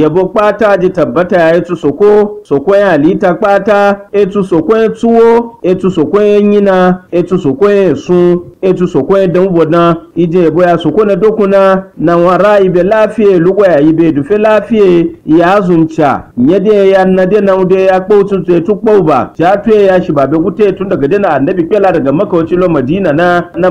yabo kpata ji tabbata ya etu soko soko ya alita kpata etu soko ya tuwo etu soko ya nyina etu soko ya sun etu soko ya danbodan ije yabo ya soko na dokuna na wara ibe lafiye lugo ya ibe dufe lafiye ya azunca nyede ya nade na ude ya kpo tutu etu kpo ba ja tuye ya shi babe gute tun daga dena annabi kela daga makauci lo madina na na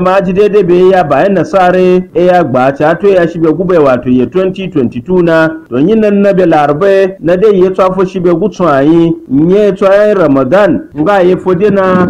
maji daidai be ya bayan nasare. E ya gba tuye ya shi be gube wato ya 2022 na. Don yin nan na be larbe na dai ya tsafo shi be gutsu ayi nye tsayin ramadan nga ya fode na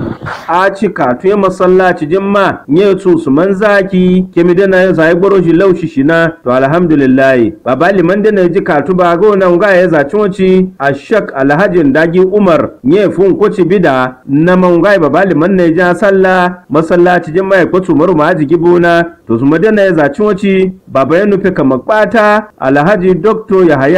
a cika tuye masallaci jimma nye tu su man zaki kemi da na zai gboro shi laushi shi na to alhamdulillah baba liman da na ji katu ba go na nga ya zaci wace a shak alhajin dagi umar nye fun koci bida na mangai baba liman na ja sallah masallaci jimma ya kwatu maru ma jigi bona to su madana ya zaci wace baba ya nufi kamar kpata alhaji doktor yahaya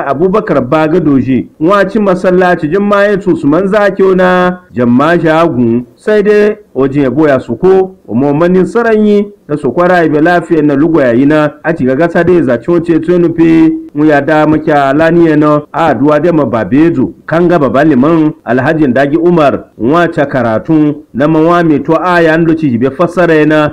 abubakar baga doji waci masallaci jimma ya tu su man zaki na jamma shagun sai dai wajen yabo ya suko umarmanin saranyi na sokwara ibe lafiya na lugo yayi na a ci ga gasa dai zaci wace to nufi. Mu ya da maki alaniya na a duwa da ma babejo kan ga baba liman alhajin dagi umar wace karatu na mawa mai to a ya ndo ci jibe fassara na.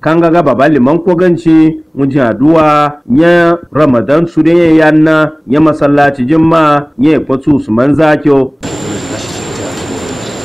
Kan ga baba liman ko ganci mu ji aduwa ya ramadan su da ya yanna ya masallaci jimma ya kwatu su man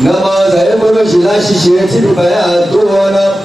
na ma zaye bolo shi la shi shi ti du baya dona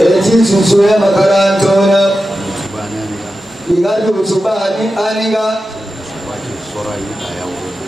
e ti tutu ya makaranto na. Iga du tu ba ni aniga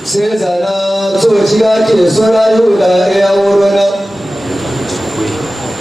sai zana to ci ga ke sura yu da ya wuro na.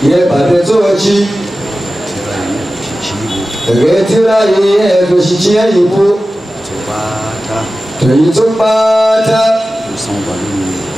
Ye ba de to ci re ti ra yi e do shi ci ya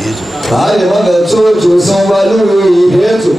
bu to yi to ba ta Hali maga tsojo sun baluru ibetu.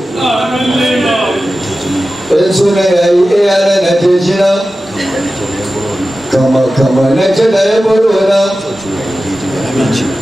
Esu na yayi iya na ce da ya baro na.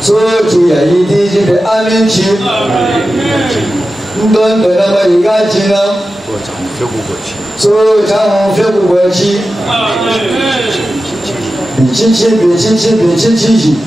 Tsojo yayi diji da aminci. Don da na mai gaji na. Tsojo hun fi gugwaci. Bicinci bicinci bicinci shi.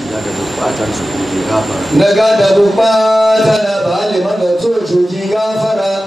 Na gada buƙata na bali maga tsococi gafara.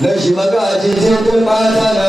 Na shi magaji jirgin bata na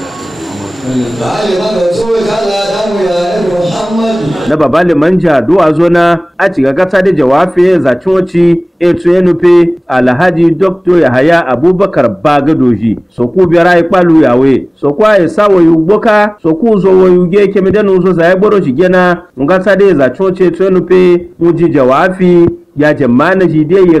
bali maga tsoca ladan wuya na muhammadu na baba liman duwa zona a ciga gasa da jawafe zacin wace etu ya nufe alhaji dr yahaya abubakar bagadoji soku biyara ya kpalu yawe soku a isa wayu gboka soku zo wayu ge kemi denu zo za ya gboro shi gena ngasa da zacin wace etu ya nufe muji jawafi ya jamana ya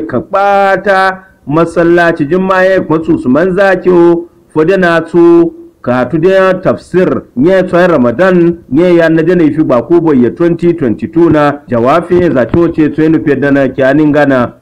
kakpata masallaci jimma ya kwatsu su man zakiyo fodena tu katu da tafsir nye tsohon ramadan nye ya na jana ifi ba kubo ya 2022 na jawafi za ci wace tsohon nufi da na kyanin gana.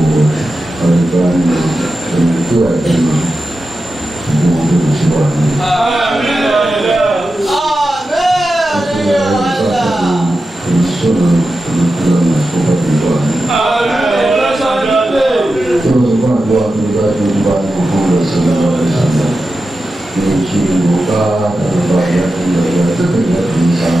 الأسرة وإياكم وإياكم النساء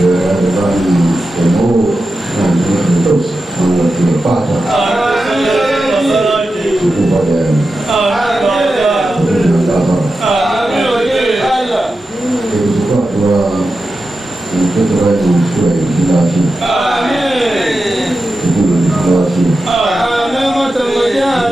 وأيضا الأمور عندنا في الدرس وفي القاعدة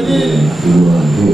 آمين.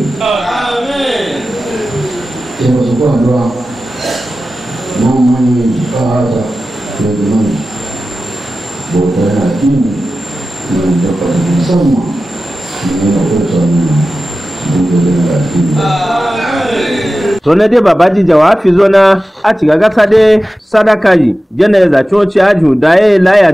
To na dai babaji jawafi zo na a ciga gasa dai sadaka ji jana ya zaci wace aju da ya laya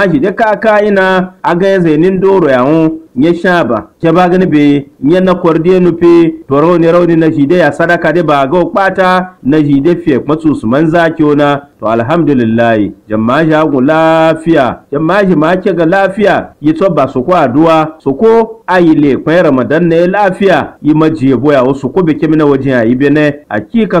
ji da kaka ina aga ya zainin doro yawon nye shaba gani be nye na kwardiye nufe toro ne rauni na jide ya sadaka de ba ga kpata na jide fiye matsu su man zaki na to alhamdulillah jamma ja lafiya jamma ji ma ke ga lafiya yi to ba su ko aduwa su ko ayi le kwen ramadan ne lafiya yi ma je boya wasu ko be kemina wajen ayi be ne akika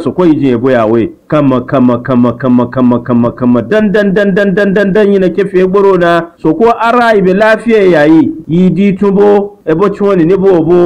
su ko yi je boya we. Kama kama kama kama kama kama kama dan dan dan dan dan dan yi na kefe gboro na so ko ara ibe lafiya yayi yi tún ẹbọ tí wọ́n ní níbò bó.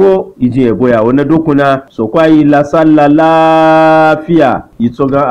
Soko ije ya boya wani dokuna soko ayi la salla lafiya. Itoga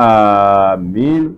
amin.